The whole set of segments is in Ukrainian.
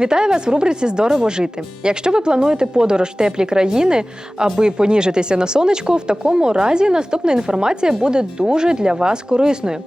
Вітаю вас в рубриці Здорово жити. Якщо ви плануєте подорож в теплі країни, аби поніжитися на сонечко, в такому разі наступна інформація буде дуже для вас корисною.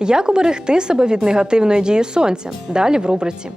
Як уберегти себе від негативної дії сонця? Далі в рубриці.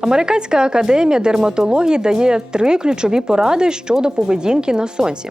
Американська академія дерматології дає три ключові поради щодо поведінки на сонці: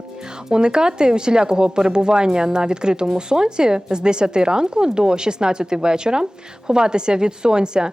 уникати усілякого перебування на відкритому сонці з 10 ранку до 16 вечора, ховатися від сонця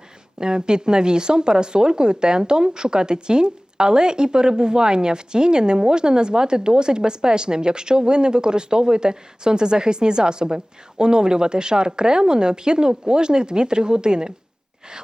під навісом, парасолькою, тентом, шукати тінь. Але і перебування в тіні не можна назвати досить безпечним, якщо ви не використовуєте сонцезахисні засоби. Оновлювати шар крему необхідно кожних 2-3 години.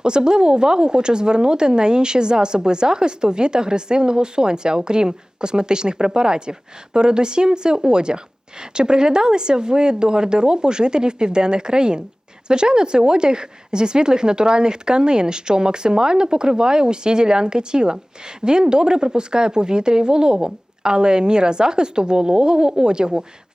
Особливу увагу хочу звернути на інші засоби захисту від агресивного сонця, окрім косметичних препаратів. Передусім, це одяг. Чи приглядалися ви до гардеробу жителів південних країн? Звичайно, це одяг зі світлих натуральних тканин, що максимально покриває усі ділянки тіла. Він добре пропускає повітря і вологу, але міра захисту вологого одягу в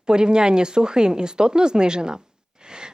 порівнянні з сухим істотно знижена.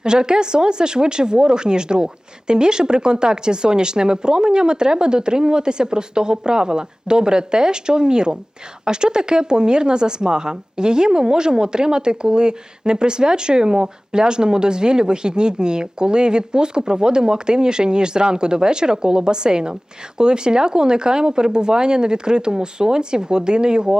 Жарке сонце швидше ворог, ніж друг. Тим більше при контакті з сонячними променями треба дотримуватися простого правила добре те, що в міру. А що таке помірна засмага? Її ми можемо отримати, коли не присвячуємо пляжному дозвіллю вихідні дні, коли відпустку проводимо активніше ніж зранку до вечора коло басейну, коли всіляко уникаємо перебування на відкритому сонці в години його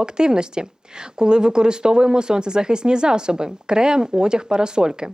активності, коли використовуємо сонцезахисні засоби, крем, одяг, парасольки.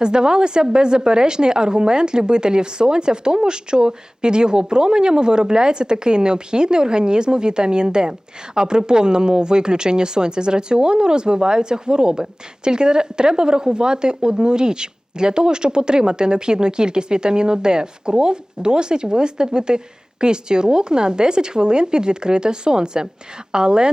Здавалося беззаперечний аргумент любителів сонця в тому, що під його променями виробляється такий необхідний організму вітамін Д. А при повному виключенні сонця з раціону розвиваються хвороби. Тільки треба врахувати одну річ. Для того, щоб отримати необхідну кількість вітаміну Д в кров, досить виставити кисті рук на 10 хвилин під відкрите сонце, але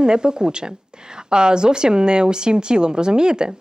не пекуче. А зовсім не усім тілом, розумієте?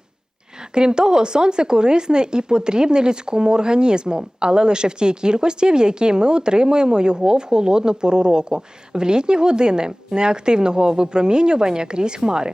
Крім того, сонце корисне і потрібне людському організму, але лише в тій кількості, в якій ми отримуємо його в холодну пору року, в літні години неактивного випромінювання крізь хмари.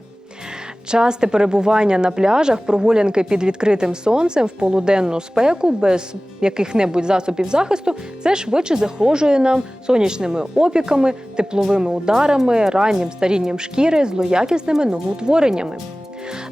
Часте перебування на пляжах, прогулянки під відкритим сонцем в полуденну спеку без яких-небудь засобів захисту, це швидше загрожує нам сонячними опіками, тепловими ударами, раннім старінням шкіри, злоякісними новоутвореннями.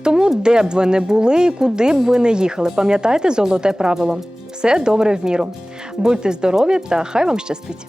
Тому, де б ви не були і куди б ви не їхали, пам'ятайте золоте правило: все добре в міру. Будьте здорові та хай вам щастить!